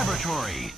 laboratory.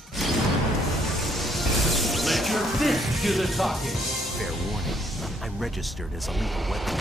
Let your fist do the talking. Fair warning. I'm registered as a lethal weapon.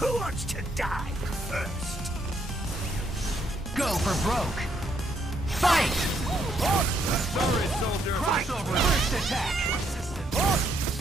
Who wants to die first? Go for broke. Fight! Sorry, soldier. Crossover first attack.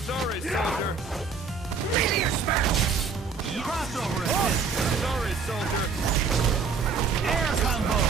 Sorry, soldier. Meteor smash! Crossover assist. Sorry, soldier. Air combo.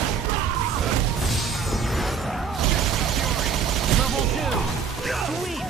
Sweep.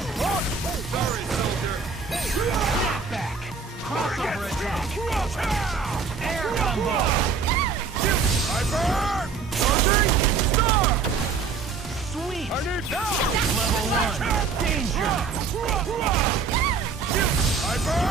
Sorry, soldier. Snapback. Crossover attack. Air combo. Hyper! Charging! Star! Sweep. I need help! Level one. Danger. Hyper!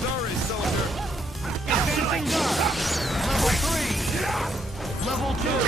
Assist. Sorry, soldier. Advancing guard. Level three. Level two.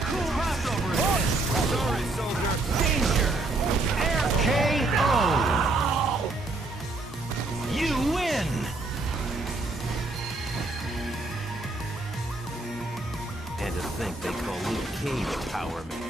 Cool Crossover assist. Sorry, soldier. Danger. Air KO. You win. And to think they call Luke Cage Power Man.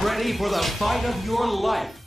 Ready for the fight of your life.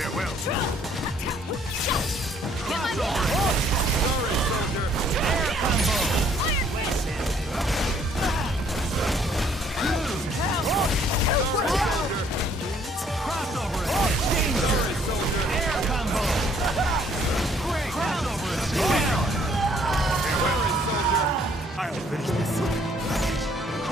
Farewell.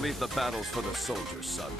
Leave the battles for the soldiers, son.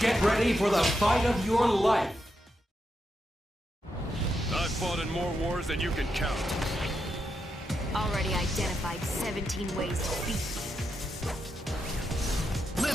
Get ready for the fight of your life. I've fought in more wars than you can count. Already identified 17 ways to beat you.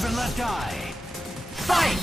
Live and let die. Fight.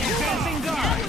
Advancing guard.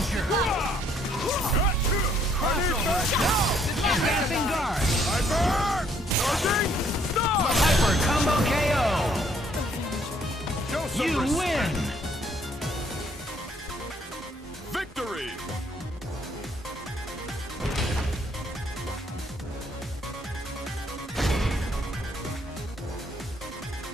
you win! Victory!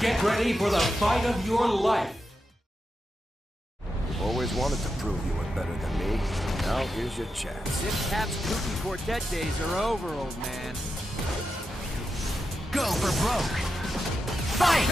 Get ready for the fight of your life! Always wanted to prove you were better than me. Now here's your chance. This Cap's kooky quartet days are over, old man go for broke. Fight!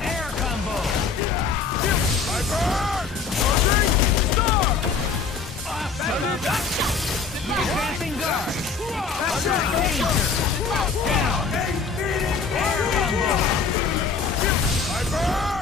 Air combo! Hyper! Star! Down! Air combo! Hyper!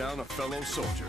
down a fellow soldier.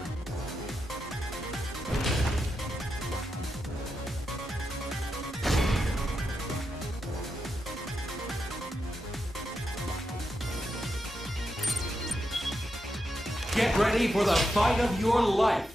Get ready for the fight of your life!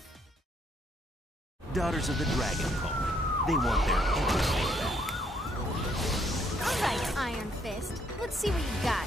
Daughters of the Dragon Call. They want their honor All right, Iron Fist. Let's see what you got.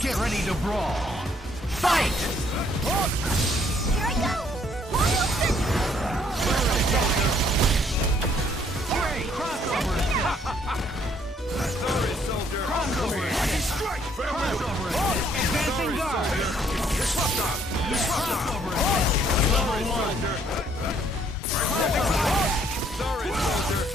Get ready to brawl! Fight! Here I go!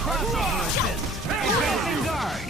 Crossover assist! Advancing guard!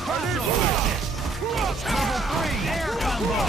Crossover assist! Level 3 air combo!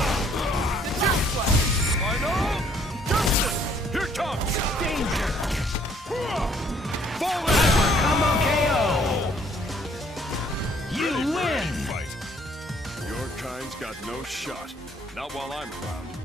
Final justice. Here comes. Danger! Fall Combo! Your kind's got no shot. Not while I'm around.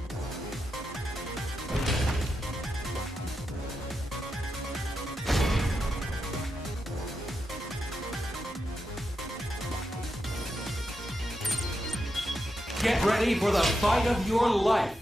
Get ready for the fight of your life.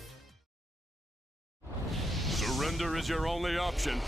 Surrender is your only option.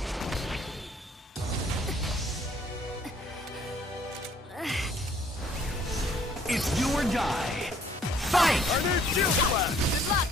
It's do or die. Fight! I need shield slash. Good luck!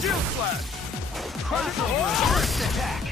Shield slash. Crossover oh. first attack!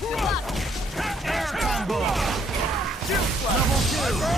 Good luck! Air combo! Shield slash. Level 2!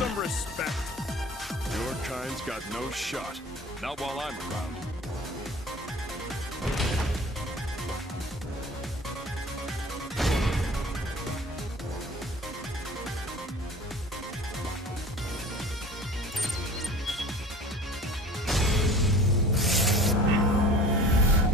Some respect. Your kind's got no shot. Not while I'm around.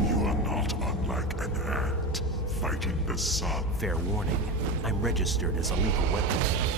You are not unlike an ant fighting the sun. Fair warning. I'm registered as a lethal weapon.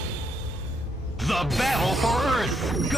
The battle for Earth! Go